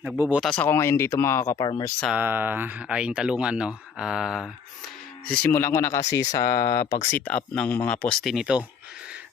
nagbubutas ako ngayon dito mga ka-farmers sa aing talungan no. Ah, sisimulan ko na kasi sa pag-sit up ng mga poste nito.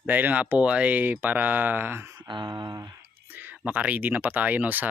Dahil nga po ay para ah, makaready na pa tayo no sa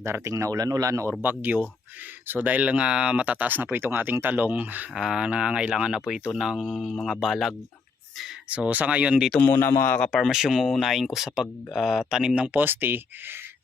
darating na ulan-ulan or bagyo. So dahil nga matataas na po itong ating talong, ah, nangangailangan na po ito ng mga balag. So sa ngayon dito muna mga ka-farmers yung uunahin ko sa pagtanim ng poste.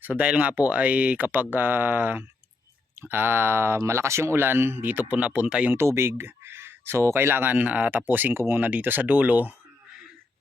So dahil nga po ay kapag ah, ah, malakas yung ulan, dito po napunta yung tubig. So kailangan ah, tapusin ko muna dito sa dulo.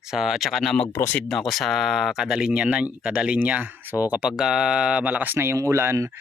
Sa at saka na mag-proceed na ako sa kadalinya na kadalinya. So kapag ah, malakas na yung ulan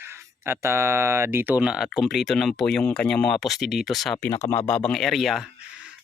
at ah, dito na at kumpleto na po yung kanyang mga poste dito sa pinakamababang area.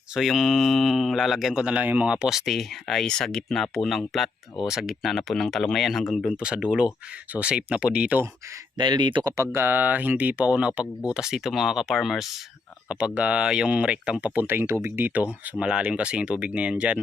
So yung lalagyan ko na lang yung mga poste ay sa gitna po ng plat o sa gitna na po ng talong na yan hanggang doon po sa dulo. So safe na po dito. Dahil dito kapag ah, hindi pa ako nakapagbutas dito mga ka-farmers, kapag ah, yung rektang papunta yung tubig dito, so malalim kasi yung tubig na yan dyan.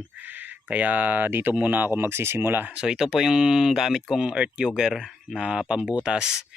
Kaya dito muna ako magsisimula. So ito po yung gamit kong earth yogurt na pambutas.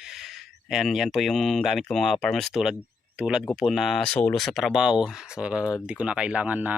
Ayan, yan po yung gamit ko mga farmers tulad tulad ko po na solo sa trabaho. So uh, di ko na kailangan na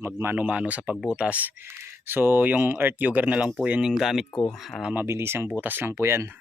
magmano-mano sa pagbutas. So yung earth yogurt na lang po yan yung gamit ko Ah, mabilis yung butas lang po yan.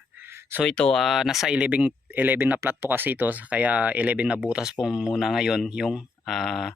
So ito ah, nasa 11, 11 na plat po kasi ito kaya 11 na butas po muna ngayon yung ah,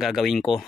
gagawin ko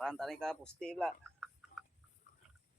Pastaran tani ka pusti bla.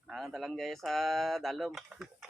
Nangan talang jaya sa dalom.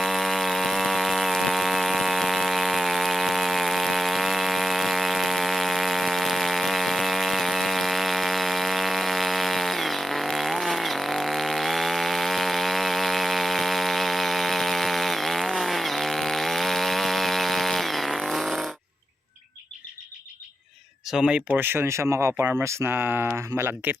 So may portion siya mga farmers na malagkit.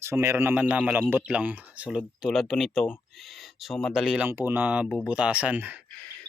So meron naman na malambot lang. Sulod tulad po nito. So madali lang po na bubutasan.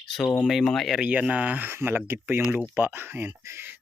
So may mga area na malagkit po yung lupa. Ayan.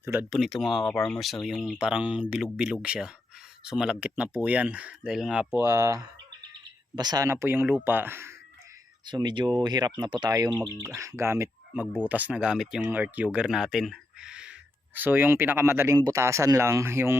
Tulad po nito mga farmers so yung parang bilog-bilog siya. So malagkit na po 'yan dahil nga po ah, basa na po yung lupa. So medyo hirap na po tayo maggamit magbutas na gamit yung earth yogurt natin. So yung pinakamadaling butasan lang yung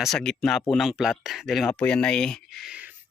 nasa gitna po ng plat dahil nga po yan ay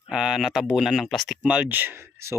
ah, natabunan ng plastic mulch. So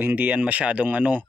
hindi yan masyadong ano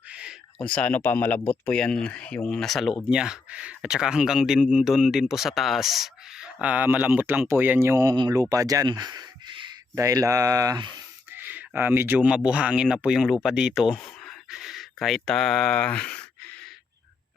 kung sa ano pa malabot po yan yung nasa loob niya. At saka hanggang din doon din po sa taas ah, malambot lang po yan yung lupa diyan. Dahil ah, ah, medyo mabuhangin na po yung lupa dito. Kahit ah,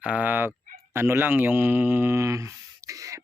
ah, ano lang yung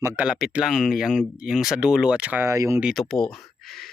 magkalapit lang yung, yung sa dulo at saka yung dito po.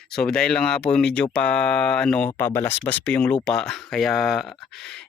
So dahil lang nga po medyo pa ano pabalasbas po yung lupa kaya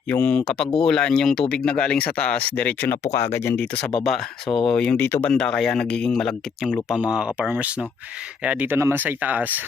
yung kapag uulan yung tubig na galing sa taas diretso na po kaagad yan dito sa baba. So yung dito banda kaya nagiging malagkit yung lupa mga ka-farmers no? Kaya dito naman sa itaas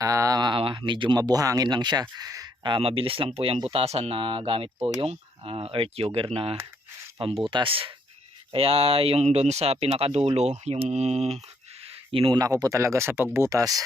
ah medyo mabuhangin lang siya. Ah, mabilis lang po yung butasan na gamit po yung ah, earth yogurt na pambutas. Kaya yung doon sa pinakadulo, yung inuna ko po talaga sa pagbutas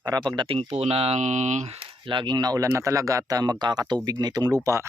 para pagdating po ng laging naulan na talaga at ah, magkakatubig na itong lupa.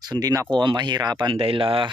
Na ako mahirapan dahil ah,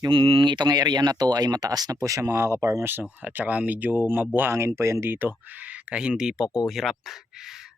yung itong area na to ay mataas na po siya mga ka-farmers no? at saka medyo mabuhangin po yan dito kaya hindi po ako hirap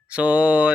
So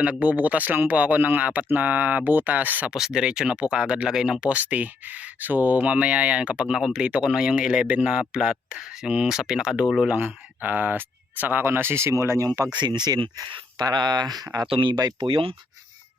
nagbubutas lang po ako ng apat na butas tapos diretso na po kaagad lagay ng poste. So mamaya yan kapag nakumpleto ko na yung 11 na plat, yung sa pinakadulo lang, ah, saka ko nasisimulan yung pagsinsin para ah, tumibay po yung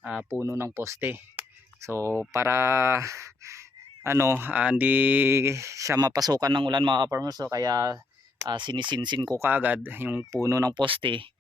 ah, puno ng poste. So para ano, ah, hindi siya mapasukan ng ulan mga kaparmers so kaya ah, sinisinsin ko kaagad yung puno ng poste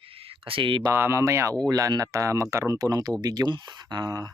kasi baka mamaya uulan at ah, magkaroon po ng tubig yung ah,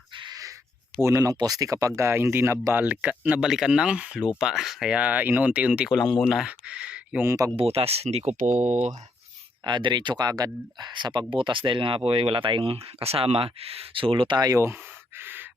puno ng poste kapag ah, hindi nabalik, nabalikan ng lupa. Kaya inuunti-unti ko lang muna yung pagbutas. Hindi ko po ah, diretso kaagad sa pagbutas dahil nga po eh, wala tayong kasama. Solo tayo.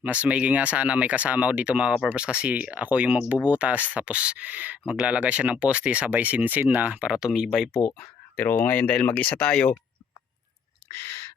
Mas maigi nga sana may kasama ko dito mga kapurpose kasi ako yung magbubutas tapos maglalagay siya ng poste sabay sinsin na para tumibay po. Pero ngayon dahil mag-isa tayo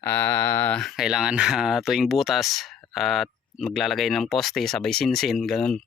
ah kailangan na tuwing butas at maglalagay ng poste sabay sinsin ganun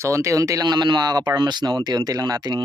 so unti-unti lang naman mga ka-farmers no? Unti-unti lang natin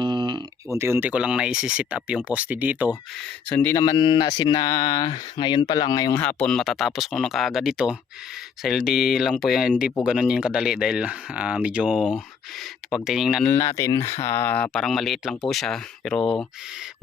unti-unti ko lang naisi-sit up yung poste dito. So hindi naman asin na ngayon pa lang ngayong hapon matatapos ko na kaagad ito. Sa LD lang po yan hindi po ganun yung kadali dahil ah, medyo pag tinignan natin ah, parang maliit lang po siya. Pero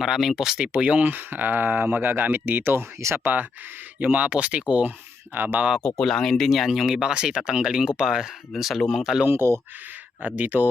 maraming poste po yung ah, magagamit dito. Isa pa yung mga poste ko ah, baka kukulangin din yan. Yung iba kasi tatanggalin ko pa dun sa lumang talong ko at dito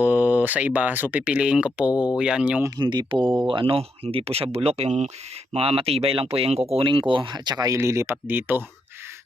sa iba so pipiliin ko po yan yung hindi po ano hindi po siya bulok. Yung mga matibay lang po yung kukunin ko at saka ililipat dito.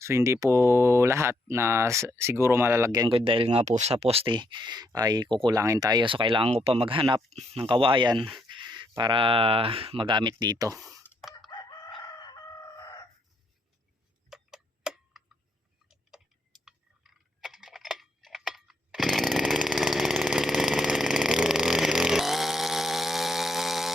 So hindi po lahat na siguro malalagyan ko dahil nga po sa poste ay kukulangin tayo. So kailangan ko pa maghanap ng kawayan para magamit dito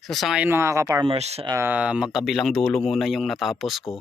So sa ngayon mga ka-farmers, ah, magkabilang dulo muna yung natapos ko.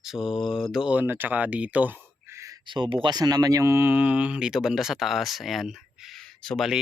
So doon at saka dito. So bukas na naman yung dito banda sa taas. Ayan. So bali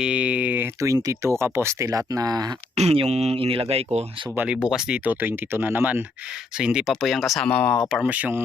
22 ka poste lahat na yung inilagay ko. So bali bukas dito 22 na naman. So hindi pa po yan kasama mga ka-farmers yung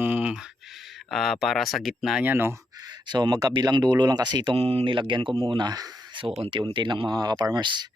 ah, para sa gitna niya no. So magkabilang dulo lang kasi itong nilagyan ko muna. So unti-unti lang mga ka-farmers.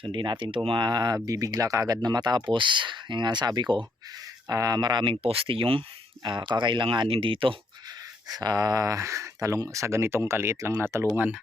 So hindi natin to mabibigla kaagad na matapos. Yung sabi ko, ah, maraming poste yung ah, kakailanganin dito sa talong sa ganitong kaliit lang na talungan.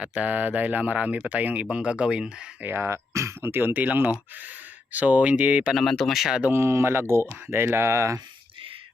At ah, dahil ah, marami pa tayong ibang gagawin, kaya unti-unti lang no. So hindi pa naman to masyadong malago dahil ah,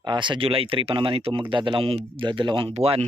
ah, sa July 3 pa naman ito magdadalawang dadalawang buwan.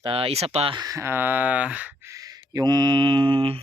At ah, isa pa ah, yung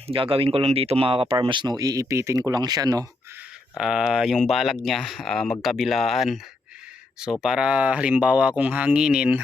gagawin ko lang dito mga ka-farmers no iipitin ko lang siya no. Ah, yung balag niya ah, magkabilaan. So para halimbawa kung hanginin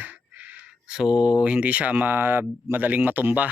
so hindi siya ma- madaling matumba.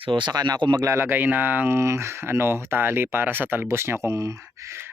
So saka na ako maglalagay ng ano tali para sa talbos niya kung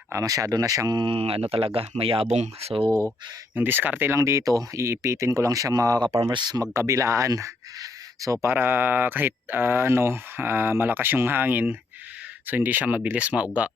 ah, masyado na siyang ano talaga mayabong. So yung diskarte lang dito iipitin ko lang siya mga ka-farmers magkabilaan So para kahit ah, ano ah, malakas yung hangin so hindi siya mabilis mauga.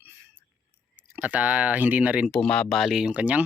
At ah, hindi na rin po mabali yung kanyang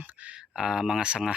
ah, mga sanga.